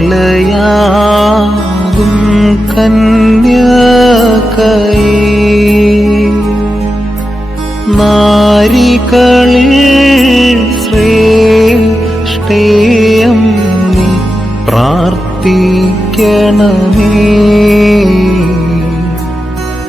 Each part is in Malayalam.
നിർമ്മലയാകും കന്യകൈ. നാരികളിൽ ശ്രേഷ്ഠേയം നീ പ്രാർത്ഥിക്കണമേ.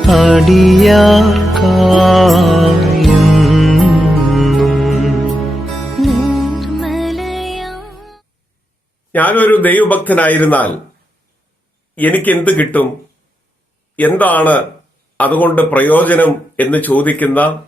അടിയാർക്കായും ഞാനൊരു ദൈവഭക്തനായിരുന്നാൽ എനിക്ക് എന്ത് കിട്ടും? എന്താണ് അതുകൊണ്ട് പ്രയോജനം എന്ന് ചോദിക്കുന്ന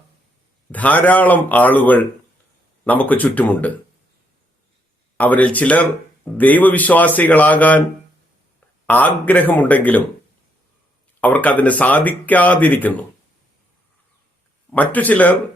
ധാരാളം ആളുകൾ നമുക്ക് ചുറ്റുമുണ്ട്. അവരിൽ ചിലർ ദൈവവിശ്വാസികളാകാൻ ആഗ്രഹമുണ്ടെങ്കിലും അവർക്കതിന് സാധിക്കാതിരിക്കുന്നു. മറ്റു ചിലർ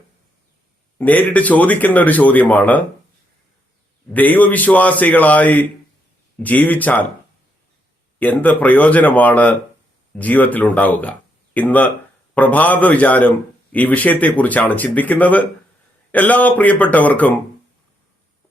നേരിട്ട് ചോദിക്കുന്ന ഒരു ചോദ്യമാണ് ദൈവവിശ്വാസികളായി ജീവിച്ചാൽ എന്ത് പ്രയോജനമാണ് ജീവിതത്തിലുണ്ടാവുക? ഇന്ന് പ്രഭാത വിചാരം ഈ വിഷയത്തെക്കുറിച്ചാണ് ചിന്തിക്കുന്നത്. എല്ലാ പ്രിയപ്പെട്ടവർക്കും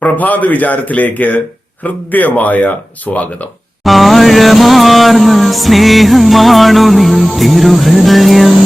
പ്രഭാത വിചാരത്തിലേക്ക് ഹൃദ്യമായ സ്വാഗതം. ആഴമാർന്ന സ്നേഹമാണു നീ തിരുഹൃദയം.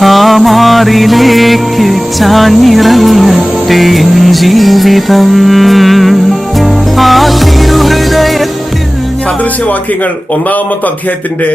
ആ മാറിലേക്ക് ചാഞ്ഞിറങ്ങട്ടെ ജീവിതം. ഞാൻ സദൃശവാക്യങ്ങൾ ഒന്നാമത്തെ അധ്യായത്തിന്റെ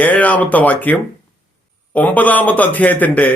ഏഴാമത്തെ വാക്യം ഒമ്പതാമത്തെ അധ്യായത്തിന്റെ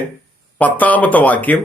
പത്താമത്തെ വാക്യം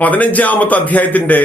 പതിനഞ്ചാമത്തെ അധ്യായത്തിന്റെ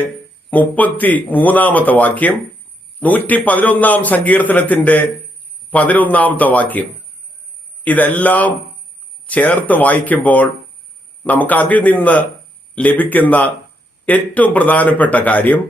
മുപ്പത്തി മൂന്നാമത്തെ വാക്യം നൂറ്റി പതിനൊന്നാം സങ്കീർത്തനത്തിന്റെ പതിനൊന്നാമത്തെ വാക്യം. ഇതെല്ലാം ചേർത്ത് വായിക്കുമ്പോൾ നമുക്ക് അതിൽ നിന്ന് ലഭിക്കുന്ന ഏറ്റവും പ്രധാനപ്പെട്ട കാര്യം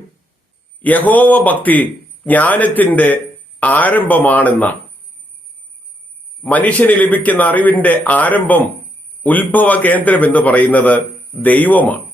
യഹോവ ഭക്തി ജ്ഞാനത്തിന്റെ ആരംഭമാണെന്നാണ്. മനുഷ്യന് ലഭിക്കുന്ന അറിവിന്റെ ആരംഭം ഉത്ഭവ കേന്ദ്രം എന്ന് പറയുന്നത് ദൈവമാണ്.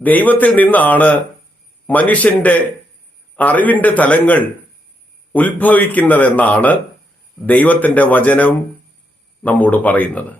ദൈവത്തിൽ നിന്നാണ് മനുഷ്യന്റെ അറിവിന്റെ തലങ്ങൾ ഉത്ഭവിക്കുന്നതെന്നാണ് ദൈവത്തിന്റെ വചനം നമ്മോട് പറയുന്നത്.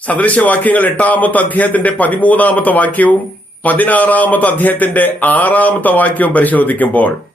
സദൃശവാക്യങ്ങൾ എട്ടാമത്തെ അധ്യായത്തിന്റെ പതിമൂന്നാമത്തെ വാക്യവും പതിനാറാമത്തെ അധ്യായത്തിന്റെ ആറാമത്തെ വാക്യവും പരിശോധിക്കുമ്പോൾ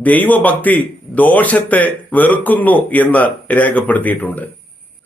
ദൈവഭക്തി ദോഷത്തെ വെറുക്കുന്നു എന്ന് രേഖപ്പെടുത്തിയിട്ടുണ്ട്.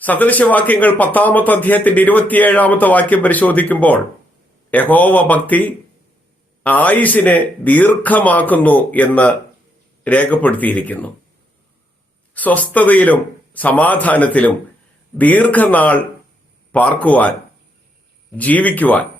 സദൃശവാക്യങ്ങൾ പത്താമത്തെ അധ്യായത്തിന്റെ ഇരുപത്തിയേഴാമത്തെ വാക്യം പരിശോധിക്കുമ്പോൾ യഹോവ ഭക്തി ആയുസിനെ ദീർഘമാക്കുന്നു എന്ന് രേഖപ്പെടുത്തിയിരിക്കുന്നു. സ്വസ്ഥതയിലും സമാധാനത്തിലും ദീർഘനാൾ പാർക്കുവാൻ ജീവിക്കുവാൻ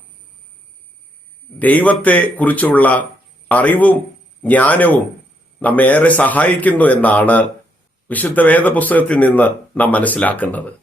ദൈവത്തെ കുറിച്ചുള്ള അറിവും ജ്ഞാനവും നമ്മെ ഏറെ സഹായിക്കുന്നു എന്നാണ് വിശുദ്ധ വേദപുസ്തകത്തിൽ നിന്ന് നാം മനസ്സിലാക്കുന്നത്.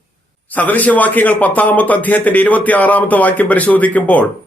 സദൃശവാക്യങ്ങൾ പത്താമത്തെ അധ്യായത്തിന്റെ ഇരുപത്തിയാറാമത്തെ വാക്യം പരിശോധിക്കുമ്പോൾ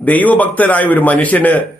ദൈവഭക്തരായ ഒരു മനുഷ്യന്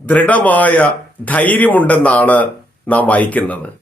ദൃഢമായ ധൈര്യമുണ്ടെന്നാണ് നാം വായിക്കുന്നത്.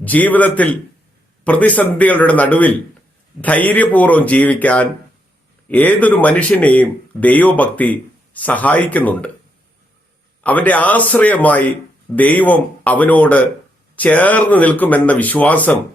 ജീവിതത്തിൽ പ്രതിസന്ധികളുടെ നടുവിൽ ധൈര്യപൂർവം ജീവിക്കാൻ ഏതൊരു മനുഷ്യനെയും ദൈവഭക്തി സഹായിക്കുന്നുണ്ട്. അവന്റെ ആശ്രയമായി ദൈവം അവനോട് ചേർന്ന് നിൽക്കുമെന്ന വിശ്വാസം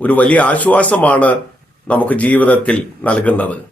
ഒരു വലിയ ആശ്വാസമാണ് നമുക്ക് ജീവിതത്തിൽ നൽകുന്നത്.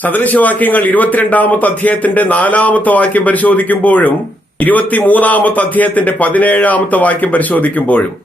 സദൃശവാക്യങ്ങൾ ഇരുപത്തിരണ്ടാമത്തെ അധ്യായത്തിന്റെ നാലാമത്തെ വാക്യം പരിശോധിക്കുമ്പോഴും ഇരുപത്തിമൂന്നാമത്തെ അധ്യായത്തിന്റെ പതിനേഴാമത്തെ വാക്യം പരിശോധിക്കുമ്പോഴും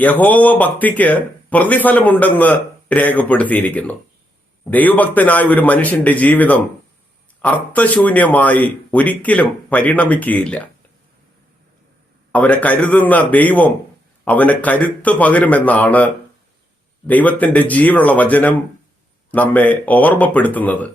യഹോവ ഭക്തിക്ക് പ്രതിഫലമുണ്ടെന്ന് രേഖപ്പെടുത്തിയിരിക്കുന്നു. ദൈവഭക്തനായ ഒരു മനുഷ്യന്റെ ജീവിതം അർത്ഥശൂന്യമായി ഒരിക്കലും പരിണമിക്കുകയില്ല. അവനെ കരുതുന്ന ദൈവം അവനെ കരുത്ത് പകരുമെന്നാണ് ദൈവത്തിന്റെ ജീവനുള്ള വചനം നമ്മെ ഓർമ്മപ്പെടുത്തുന്നത്.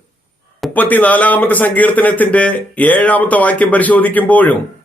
മുപ്പത്തിനാലാമത്തെ സങ്കീർത്തനത്തിന്റെ ഏഴാമത്തെ വാക്യം പരിശോധിക്കുമ്പോഴും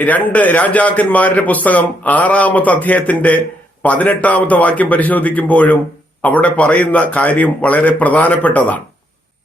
രണ്ട് രാജാക്കന്മാരുടെ പുസ്തകം ആറാമത്തെ അധ്യായത്തിന്റെ പതിനെട്ടാമത്തെ വാക്യം പരിശോധിക്കുമ്പോഴും അവിടെ പറയുന്ന കാര്യം വളരെ പ്രധാനപ്പെട്ടതാണ്.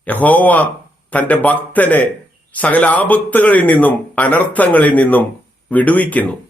യഹോവ തന്റെ ഭക്തനെ സകല ആപത്തുകളിൽ നിന്നും അനർത്ഥങ്ങളിൽ നിന്നും വിടുവിക്കുന്നു.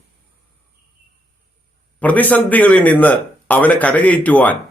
പ്രതിസന്ധികളിൽ നിന്ന് അവനെ കരകയറ്റുവാൻ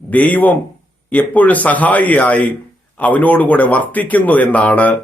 ദൈവം എപ്പോഴും സഹായിയായി അവനോടുകൂടെ വർത്തിക്കുന്നു എന്നാണ്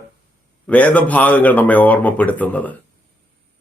വേദഭാഗങ്ങൾ നമ്മെ ഓർമ്മപ്പെടുത്തുന്നത്.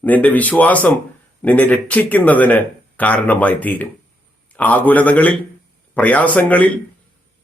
നിന്റെ വിശ്വാസം നിന്നെ രക്ഷിക്കുന്നതിന് കാരണമായി തീരും. ആകുലതകളിൽ പ്രയാസങ്ങളിൽ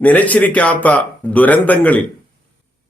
നിലച്ചിരിക്കാത്ത ദുരന്തങ്ങളിൽ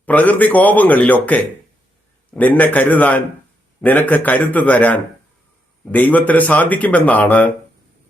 പ്രകൃതി കോപങ്ങളിലൊക്കെ നിന്നെ കരുതാൻ നിനക്ക് കരുത്ത് തരാൻ ദൈവത്തിന് സാധിക്കുമെന്നാണ്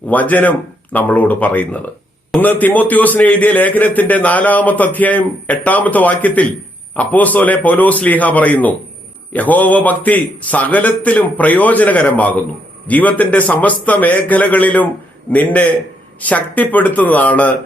വചനം നമ്മളോട് പറയുന്നത്. ഒന്ന് തിമോത്യോസിന് എഴുതിയ ലേഖനത്തിന്റെ നാലാമത്തെ അധ്യായം എട്ടാമത്തെ വാക്യത്തിൽ അപ്പോസ്തോലെ പൗലോസ് ലീഹ പറയുന്നു യഹോവ ഭക്തി സകലത്തിലും പ്രയോജനകരമാകുന്നു. ജീവിതത്തിന്റെ സമസ്ത മേഖലകളിലും നിന്നെ ശക്തിപ്പെടുത്തുന്നതാണ്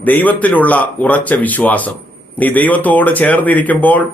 ദൈവത്തിലുള്ള ഉറച്ച വിശ്വാസം. നീ ദൈവത്തോട് ചേർന്നിരിക്കുമ്പോൾ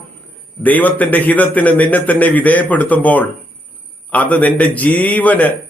ദൈവത്തിന്റെ ഹിതത്തിന് നിന്നെ തന്നെ വിധേയപ്പെടുത്തുമ്പോൾ അത് നിന്റെ ജീവന്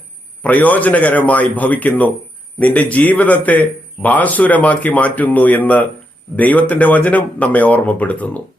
പ്രയോജനകരമായി ഭവിക്കുന്നു. നിന്റെ ജീവിതത്തെ ബാസുരമാക്കി മാറ്റുന്നു എന്ന് ദൈവത്തിന്റെ വചനം നമ്മെ ഓർമ്മപ്പെടുത്തുന്നു.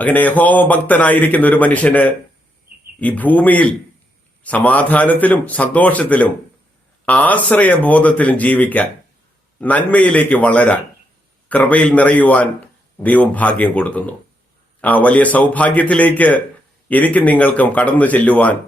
അങ്ങനെ യഹോവ ഭക്തനായിരിക്കുന്ന ഒരു മനുഷ്യന് ഈ ഭൂമിയിൽ സമാധാനത്തിലും സന്തോഷത്തിലും ആശ്രയബോധത്തിലും ജീവിക്കാൻ നന്മയിലേക്ക് വളരാൻ കൃപയിൽ നിറയുവാൻ ദൈവം ഭാഗ്യം കൊടുക്കുന്നു. ആ വലിയ സൗഭാഗ്യത്തിലേക്ക് എനിക്ക് നിങ്ങൾക്കും കടന്നു ചെല്ലുവാൻ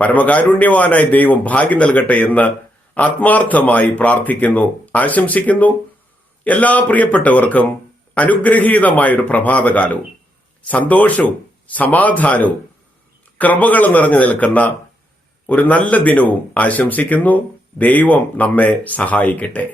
പരമകാരുണ്യവാനായി ദൈവം ഭാഗ്യം നൽകട്ടെ എന്ന് ആത്മാർത്ഥമായി പ്രാർത്ഥിക്കുന്നു ആശംസിക്കുന്നു. എല്ലാ പ്രിയപ്പെട്ടവർക്കും അനുഗ്രഹീതമായ ഒരു പ്രഭാതകാലവും സന്തോഷവും സമാധാനവും കൃപകൾ നിറഞ്ഞു നിൽക്കുന്ന ഒരു നല്ല ദിനവും ആശംസിക്കുന്നു. ദൈവം നമ്മെ സഹായിക്കട്ടെ.